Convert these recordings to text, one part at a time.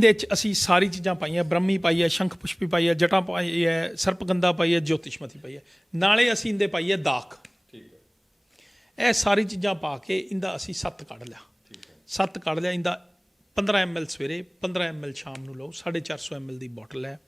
ਇਹਦੇ ਚ ਅਸੀਂ ਸਾਰੀ ਚੀਜ਼ਾਂ ਪਾਈਆਂ ਬ੍ਰਹਮੀ ਪਾਈ ਹੈ ਸ਼ੰਖ ਪੁਸ਼ਪੀ ਪਾਈ ਹੈ ਜਟਾਂ ਪਾਈ ਹੈ ਸਰਪਗੰਧਾ ਪਾਈ ਹੈ ਜੋਤਿਸ਼ਮਤੀ ਪਾਈ ਹੈ। ਨਾਲੇ ਅਸੀਂ ਇਹਦੇ ਪਾਈ ਹੈ ਦਾਖ। ਇਹ ਸਾਰੀ ਚੀਜ਼ਾਂ ਪਾ ਕੇ ਇਹਦਾ ਅਸੀਂ ਸੱਤ ਕੱਢ ਲਿਆ। ਸੱਤ ਕੱਢ ਲਿਆ ਇਹਦਾ 15 ml ਸਵੇਰੇ 15 ml ਸ਼ਾਮ ਨੂੰ ਲਓ 450 ml ਦੀ ਬੋਟਲ ਹੈ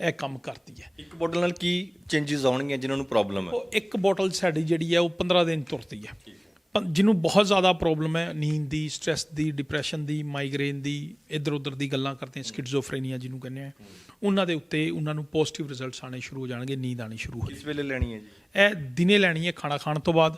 ਇਹ ਕੰਮ ਕਰਦੀ ਹੈ। ਇੱਕ ਬੋਟਲ ਨਾਲ ਕੀ ਚੇਂਜਸ ਆਉਣਗੀਆਂ ਜਿਨ੍ਹਾਂ ਨੂੰ ਪ੍ਰੋਬਲਮ ਹੈ? ਉਹ ਇੱਕ ਬੋਟਲ ਸਾਡੀ ਜਿਹੜੀ ਹੈ ਉਹ 15 ਦਿਨ ਤੁਰਦੀ ਹੈ। ਜਿਹਨੂੰ ਬਹੁਤ ਜ਼ਿਆਦਾ ਪ੍ਰੋਬਲਮ ਹੈ ਨੀਂਦ ਦੀ ਸਟ੍ਰੈਸ ਦੀ ਡਿਪਰੈਸ਼ਨ ਦੀ ਮਾਈਗ੍ਰੇਨ ਦੀ ਇਧਰ ਉਧਰ ਦੀ ਗੱਲਾਂ ਕਰਦੇ ਸਕਿਜ਼ੋਫਰੇਨੀਆ ਜਿਹਨੂੰ ਕਹਿੰਦੇ ਆ। ਉਹਨਾਂ ਦੇ ਉੱਤੇ ਉਹਨਾਂ ਨੂੰ ਪੋਜ਼ਿਟਿਵ ਰਿਜ਼ਲਟਸ ਆਣੇ ਸ਼ੁਰੂ ਹੋ ਜਾਣਗੇ ਨੀਂਦ ਆਣੀ ਸ਼ੁਰੂ ਹੋ ਕਿਸ ਵੇਲੇ ਲੈਣੀ ਹੈ ਜੀ? ਜਾਏਗੀ ਇਹ ਦਿਨੇ ਲੈਣੀ ਹੈ ਖਾਣਾ ਖਾਣ ਤੋਂ ਬਾਅਦ।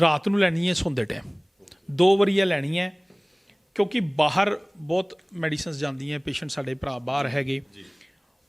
ਰਾਤ ਨੂੰ ਲੈਣੀ ਹੈ ਸੌਂਦੇ ਟਾਈਮ ਦੋ ਵਾਰੀ ਇਹ ਲੈਣੀ ਹੈ ਕਿਉਂਕਿ ਬਾਹਰ ਬਹੁਤ ਮੈਡੀਸਿਨਸ ਜਾਂਦੀਆਂ ਪੇਸ਼ੈਂਟ ਸਾਡੇ ਭਰਾ ਬਾਹਰ ਹੈਗੇ।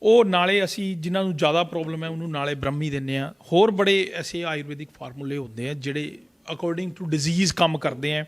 ਉਹ ਨਾਲੇ ਅਸੀਂ ਜਿਨ੍ਹਾਂ ਨੂੰ ਜ਼ਿਆਦਾ ਪ੍ਰੋਬਲਮ ਹੈ ਉਹਨੂੰ ਨਾਲੇ ਬ੍ਰਹਮੀ ਦਿੰਨੇ ਆ ਹੋਰ ਬੜੇ ਐਸੇ ਆਯੁਰਵੈਦਿਕ ਫਾਰਮੂਲੇ ਹੁੰਦੇ ਆ ਜਿਹੜੇ ਅਕੋਰਡਿੰਗ ਟੂ ਡਿਜ਼ੀਜ਼ ਕੰਮ ਕਰਦੇ ਆ।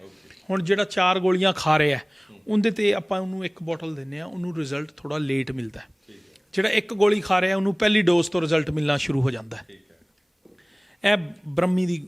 ਹੁਣ ਜਿਹੜਾ ਚਾਰ ਗੋਲੀਆਂ ਖਾ ਰਿਹਾ ਉਹਦੇ ਤੇ ਆਪਾਂ ਉਹਨੂੰ ਇੱਕ ਬੋਟਲ ਦਿੰਨੇ ਆ, ਉਹਨੂੰ ਰਿਜ਼ਲਟ ਥੋੜਾ ਲੇਟ ਮਿਲਦਾ ਜਿਹੜਾ ਇੱਕ ਗੋਲੀ ਖਾ ਰਿਹਾ, ਉਹਨੂੰ ਪਹਿਲੀ ਡੋਜ਼ ਤੋਂ ਰਿਜ਼ਲਟ ਮਿਲਣਾ ਸ਼ੁਰੂ ਹੋ ਜਾਂਦਾ ਇਹ ਬ੍ਰਹਮੀ ਦੀ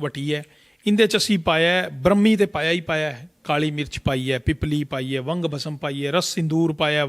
ਵਟੀ ਹੈ। ਇੰਦੇ ਚ ਅਸੀਂ ਪਾਇਆ ਬ੍ਰਹਮੀ ਤੇ ਪਾਇਆ ਹੀ ਪਾਇਆ ਹੈ। ਕਾਲੀ ਮਿਰਚ ਪਾਈ ਹੈ, ਪਿਪਲੀ ਪਾਈ ਹੈ, ਵੰਗ ਬਸਮ ਪਾਈ ਹੈ, ਰਸ ਸਿੰਦੂਰ ਪਾਇਆ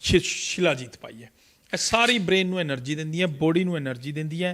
ਸ਼ਿਲਾਜੀਤ ਪਾਈ ਹੈ। ਇਹ ਸਾਰੀ ਬ੍ਰੇਨ ਨੂੰ એનર્ਜੀ ਦਿੰਦੀ ਹੈ ਬੋਡੀ ਨੂੰ એનર્ਜੀ ਦਿੰਦੀ ਹੈ।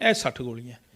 ਇਹ 60 ਗੋਲੀਆਂ।